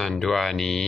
อ่านดุอานี้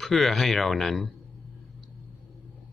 เพื่อให้เรานั้น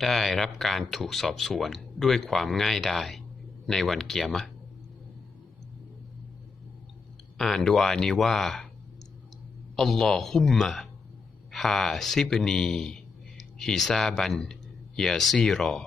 ได้รับการถูกสอบสวนด้วยความง่ายดายในวันเกียรมะ อ่านดุอานี้ว่าอัลลอฮุมมะฮาซิบนีฮิซาบันยาซีรอ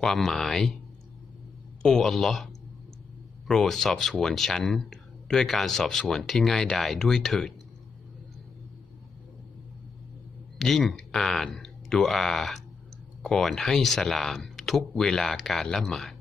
ความหมาย โอ้อัลลอฮ์โปรดสอบสวนฉัน ด้วยการสอบสวนที่ง่ายดายด้วยเถิด ยิ่งอ่านดูอาก่อนให้สลามทุกเวลาการละหมาด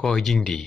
ก็ยิ่งดี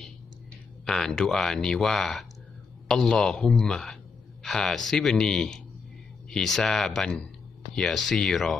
อ่านดูอานี้ว่าอัลลอฮุมมะฮาซิบนีฮิซาบันยาซีรอ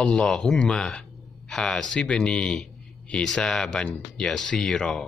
อัลลอฮุมมะฮาซิบนีฮิซาบันยาซีรอ